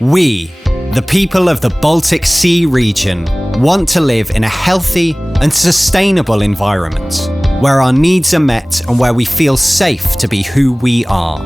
We, the people of the Baltic Sea region, want to live in a healthy and sustainable environment where our needs are met and where we feel safe to be who we are.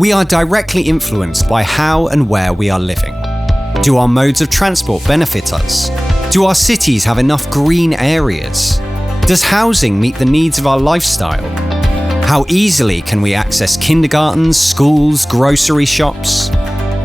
We are directly influenced by how and where we are living. Do our modes of transport benefit us? Do our cities have enough green areas? Does housing meet the needs of our lifestyle? How easily can we access kindergartens, schools, grocery shops?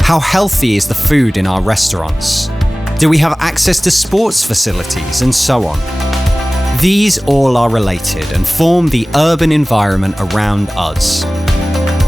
How healthy is the food in our restaurants? Do we have access to sports facilities and so on? These all are related and form the urban environment around us.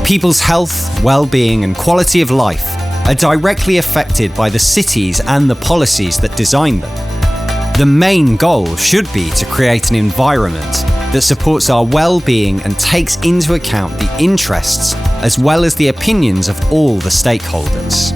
People's health, well-being and quality of life are directly affected by the cities and the policies that design them. The main goal should be to create an environment that supports our well-being and takes into account the interests as well as the opinions of all the stakeholders.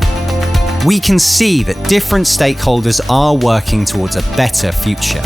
We can see that different stakeholders are working towards a better future.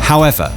However,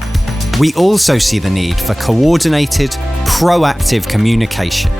we also see the need for coordinated, proactive communication.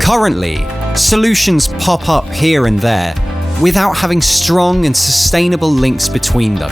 Currently, solutions pop up here and there without having strong and sustainable links between them,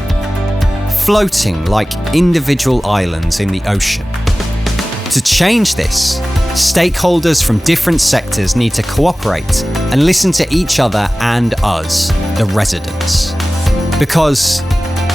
floating like individual islands in the ocean. To change this, stakeholders from different sectors need to cooperate and listen to each other and us, the residents. Because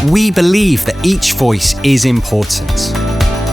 we believe that each voice is important.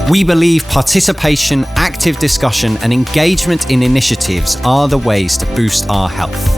We believe participation, active discussion, and engagement in initiatives are the ways to boost our health.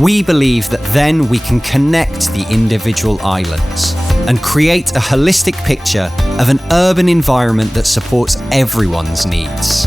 We believe that then we can connect the individual islands and create a holistic picture of an urban environment that supports everyone's needs.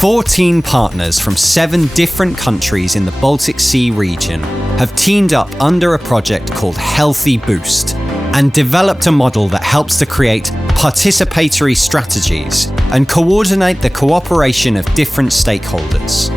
14 partners from seven different countries in the Baltic Sea region have teamed up under a project called Healthy Boost and developed a model that helps to create participatory strategies and coordinate the cooperation of different stakeholders.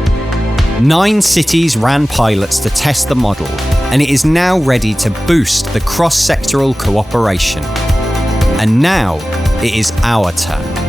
Nine cities ran pilots to test the model, and it is now ready to boost the cross sectoral cooperation. And now it is our turn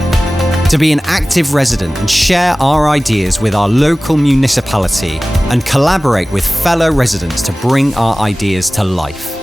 to be an active resident and share our ideas with our local municipality and collaborate with fellow residents to bring our ideas to life.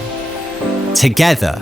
Together,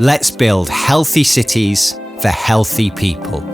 let's build healthy cities for healthy people.